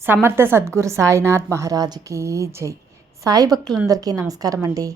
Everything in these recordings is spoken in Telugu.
సమర్థ సద్గురు సాయినాథ్ మహారాజ్కి జై. సాయి భక్తులందరికీ నమస్కారం అండి.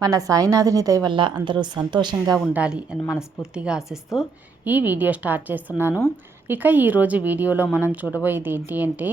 మన సాయినాథుని దయ వల్ల అందరూ సంతోషంగా ఉండాలి అని మనస్ఫూర్తిగా ఆశిస్తూ ఈ వీడియో స్టార్ట్ చేస్తున్నాను. ఇక ఈరోజు వీడియోలో మనం చూడబోయేది ఏంటి అంటే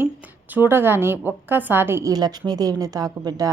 చూడగానే ఒక్కసారి ఈ లక్ష్మీదేవిని తాకుబిడ్డ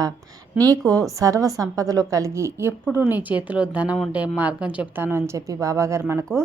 నీకు సర్వ సంపదలు కలిగి ఎప్పుడు నీ చేతిలో ధనం ఉండే మార్గం చెప్తాను అని చెప్పి బాబాగారు మనకు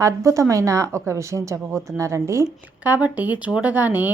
అద్భుతమైన ఒక విషయం చెప్పబోతున్నారండి. కాబట్టి చూడగానే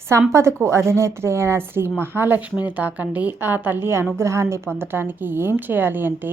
సంపదకు అధినేత్రి అయిన శ్రీ మహాలక్ష్మిని తాకండి. ఆ తల్లి అనుగ్రహాన్ని పొందటానికి ఏం చేయాలి అంటే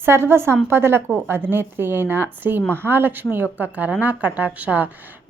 సర్వ సంపదలకు అధినేత్రి అయిన శ్రీ మహాలక్ష్మి యొక్క కరణా కటాక్ష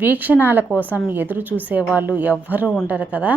వీక్షణాల కోసం ఎదురు చూసేవాళ్ళు ఎవ్వరూ ఉండరు కదా.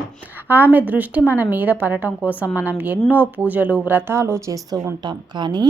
ఆమె దృష్టి మన మీద పడటం కోసం మనం ఎన్నో పూజలు వ్రతాలు చేస్తూ ఉంటాం. కానీ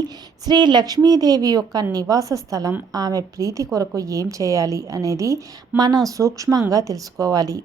శ్రీ లక్ష్మీదేవి యొక్క నివాస స్థలం ఆమె ప్రీతి కొరకు ఏం చేయాలి అనేది మనం సూక్ష్మంగా తెలుసుకోవాలి.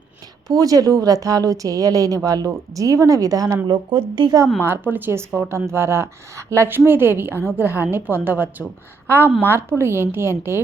పూజలు వ్రతాలు చేయలేని వాళ్ళు జీవన విధానంలో కొద్దిగా మార్పులు చేసుకోవటం ద్వారా లక్ష్మీదేవి అనుగ్రహాన్ని పొందవచ్చు. ఆ మార్పులు ఏంటి అంటే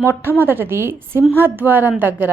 మొట్టమొదటిది సింహద్వారం దగ్గర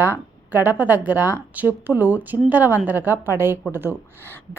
గడప దగ్గర చెప్పులు చిందరవందరగా పడేయకూడదు.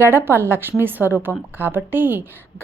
గడప లక్ష్మీ స్వరూపం కాబట్టి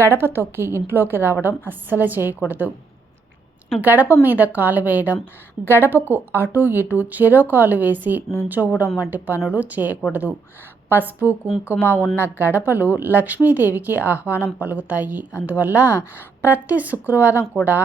గడప తొక్కి ఇంట్లోకి రావడం అస్సలు చేయకూడదు. గడప మీద కాలు వేయడం గడపకు అటు ఇటు చెరో కాలు వేసి నుంచోవడం వంటి పనులు చేయకూడదు. పసుపు కుంకుమ ఉన్న గడపలు లక్ష్మీదేవికి ఆహ్వానం పలుకుతాయి. అందువల్ల ప్రతి శుక్రవారం కూడా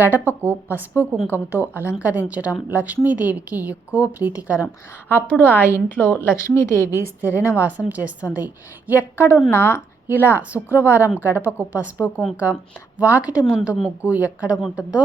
గడపకు పసుపు కుంకుమతో అలంకరించడం లక్ష్మీదేవికి ఎక్కువ ప్రీతికరం. అప్పుడు ఆ ఇంట్లో లక్ష్మీదేవి స్థిర నివాసం చేస్తుంది. ఎక్కడున్నా ఇలా శుక్రవారం గడపకు పసుపు కుంకం వాకిటి ముందు ముగ్గు ఎక్కడ ఉంటుందో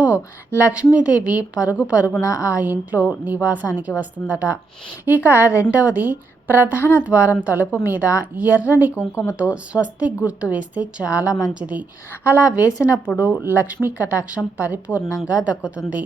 లక్ష్మీదేవి పరుగు పరుగున ఆ ఇంట్లో నివాసానికి వస్తుందట. ఇక రెండవది ప్రధాన ద్వారం తలుపు మీద ఎర్రని కుంకుమతో స్వస్తి గుర్తు వేస్తే చాలా మంచిది. అలా వేసినప్పుడు లక్ష్మీ కటాక్షం పరిపూర్ణంగా దక్కుతుంది.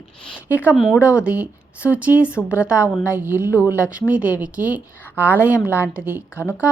ఇక మూడవది శుచి శుభ్రత ఉన్న ఇల్లు లక్ష్మీదేవికి ఆలయం లాంటిది. కనుక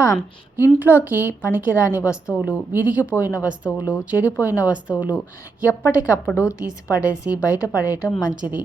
ఇంట్లోకి పనికిరాని వస్తువులు విరిగిపోయిన వస్తువులు చెడిపోయిన వస్తువులు ఎప్పటికప్పుడు తీసిపడేసి బయటపడేయటం మంచిది.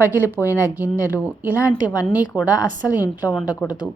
పగిలిపోయిన గిన్నెలు ఇలాంటివన్నీ కూడా అస్సలు ఇంట్లో ఉండకూడదు.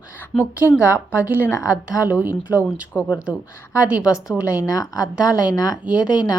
ముఖ్యంగా పగిలిన అద్దాలు ఇంట్లో ఉంచుకోకూడదు. అది వస్తువులైనా అద్దాలైనా ఏదైనా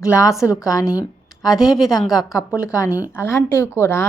గ్లాసులు కానీ అదేవిధంగా కప్పులు కానీ అలాంటివి కూడా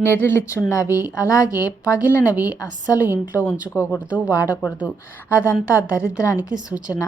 నెర్రిలిచ్చున్నవి అలాగే పగిలినవి అస్సలు ఇంట్లో ఉంచుకోకూడదు వాడకూడదు. అదంతా దరిద్రానికి సూచన.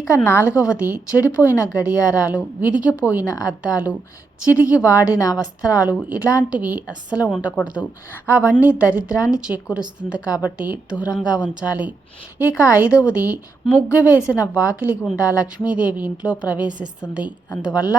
ఇక నాలుగవది చెడిపోయిన గడియారాలు విరిగిపోయిన అద్దాలు చిరిగి వాడిన వస్త్రాలు ఇలాంటివి అస్సలు ఉండకూడదు. అవన్నీ దరిద్రాన్ని చేకూరుస్తుంది కాబట్టి దూరంగా ఉంచాలి. ఇక ఐదవది ముగ్గు వేసిన వాకిలి గుండా లక్ష్మీదేవి ఇంట్లో ప్రవేశిస్తుంది. అందువల్ల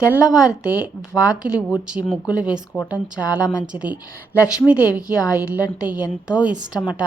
తెల్లవారితే వాకిలి ఊడ్చి ముగ్గులు వేసుకోవటం చాలా మంచిది. లక్ష్మీదేవికి ఆ ఇల్లంటే ఎంతో ఇష్టమట.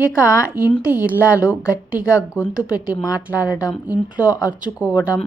ఇక ఇంటి ఇల్లాలు గట్టిగా గొంతు పెట్టి మాట్లాడడం ఇంట్లో అరుచుకోవడం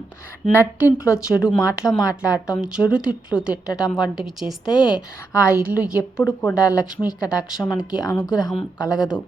నట్టింట్లో చెడు మాటలు మాట్లాడటం చెడు తిట్లు తిట్టడం వంటివి చేస్తే ఆ ఇల్లు ఎప్పుడు కూడా లక్ష్మీ కటాక్షం మనకి అనుగ్రహం కలగదు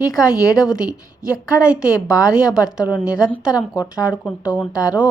ఇక ఏడవది ఎక్కడైతే భార్యాభర్తలు నిరంతరం కొట్లాడుకుంటూ ఉంటారో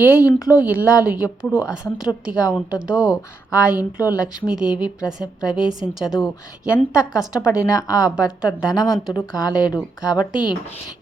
ఏ ఇంట్లో ఇల్లాలు ఎప్పుడు అసంతృప్తిగా ఉంటుందో ఆ ఇంట్లో లక్ష్మీదేవి ప్రస ప్రవేశించదు ఎంత కష్టపడినా ఆ భర్త ధనవంతుడు కాలేడు కాబట్టి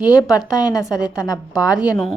ఏ భర్త అయినా సరే తన భార్యను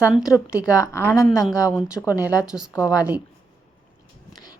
సంతృప్తిగా ఆనందంగా ఉంచుకునేలా చూసుకోవాలి.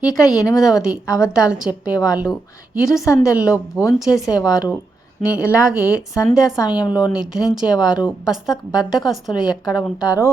ఇక ఎనిమిదవది అబద్ధాలు చెప్పేవాళ్ళు. ఇరు సందెల్లో భోంచేసేవారు. ఇలాగే సంధ్యా సమయంలో నిద్రించేవారు బస్త బద్దకస్తులు ఎక్కడ ఉంటారో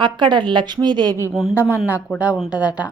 అక్కడ లక్ష్మీదేవి ఉండమన్నా కూడా ఉండదట.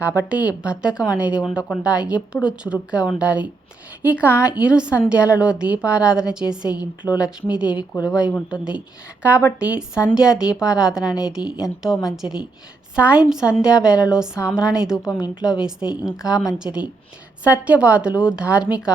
కాబట్టి బద్ధకం అనేది ఉండకుండా ఎప్పుడు చురుగ్గా ఉండాలి. ఇక ఇరు సంధ్యాలలో దీపారాధన చేసే ఇంట్లో లక్ష్మీదేవి కొలువై ఉంటుంది. కాబట్టి సంధ్యా దీపారాధన అనేది ఎంతో మంచిది. సాయం సంధ్యావేళలో సాంబ్రాణి ధూపం ఇంట్లో వేస్తే ఇంకా మంచిది. సత్యవాదులు ధార్మిక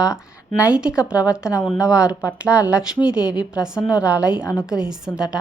నైతిక ప్రవర్తన ఉన్నవారు పట్ల లక్ష్మీదేవి ప్రసన్నురాలై అనుగ్రహిస్తుందట.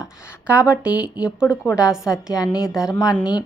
కాబట్టి ఎప్పుడు కూడా సత్యాన్ని ధర్మాన్ని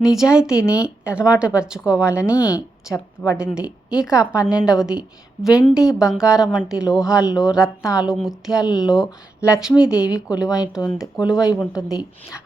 నిజాయితీని అలవాటుపరుచుకోవాలని చెప్పబడింది. ఇక పన్నెండవది వెండి బంగారం వంటి లోహాల్లో రత్నాలు ముత్యాలలో లక్ష్మీదేవి కొలువైతుంది కొలువై ఉంటుంది.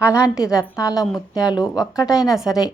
అలాంటి రత్నాల ముత్యాలు ఒక్కటైనా సరే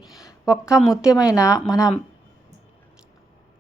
ఒక్క ముత్యమైన మనం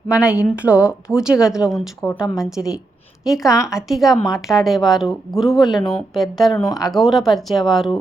మన ఇంట్లో పూజ గదిలో ఉంచుకోవటం మంచిది. ఇక అతిగా మాట్లాడేవారు గురువులను పెద్దలను అగౌరవపరిచేవారు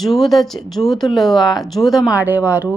జూద జూదులు జూదమాడేవారు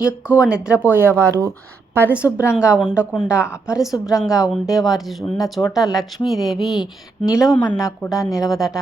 ఎక్కువ నిద్రపోయేవారు పరిశుభ్రంగా ఉండకుండా అపరిశుభ్రంగా ఉండేవారి ఉన్న చోట లక్ష్మీదేవి నిలవమన్నా కూడా నిలవదట.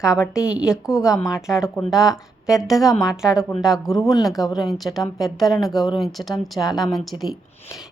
కాబట్టి ఎక్కువగా మాట్లాడకుండా పెద్దగా మాట్లాడకుండా గురువులను గౌరవించటం పెద్దలను గౌరవించటం చాలా మంచిది.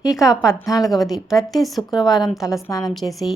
ఇక పద్నాలుగవది ప్రతి శుక్రవారం తలస్నానం చేసి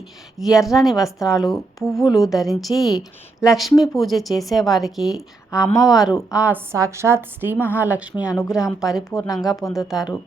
ఎర్రని వస్త్రాలు పువ్వులు ధరించి లక్ష్మీ పూజ చేసేవారికి ఆ అమ్మవారు ఆ సాక్షాత్ శ్రీ మహాలక్ష్మి అనుగ్రహం పరిపూర్ణంగా పొందుతారు.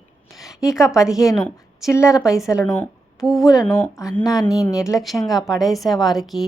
ఇక పదిహేను చిల్లర పైసలను పువ్వులను అన్నాన్ని నిర్లక్ష్యంగా పడేసేవారికి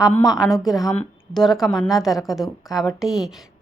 అమ్మ అనుగ్రహం దొరకమన్నా దొరకదు. కాబట్టి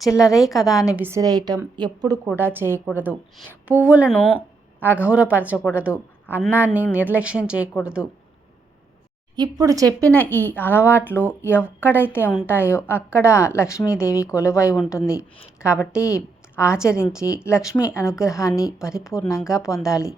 చిల్లరే కదా అని విసిరేయటం ఎప్పుడు కూడా చేయకూడదు. పువ్వులను అగౌరవపరచకూడదు అన్నాన్ని నిర్లక్ష్యం చేయకూడదు. ఇప్పుడు చెప్పిన ఈ అలవాట్లు ఎక్కడైతే ఉంటాయో అక్కడ లక్ష్మీదేవి కొలువై ఉంటుంది. కాబట్టి ఆచరించి లక్ష్మీ అనుగ్రహాన్ని పరిపూర్ణంగా పొందాలి.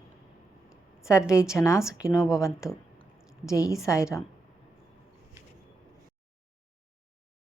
సర్వే జనా సుఖినో భవంతు. జై సాయిరామ్.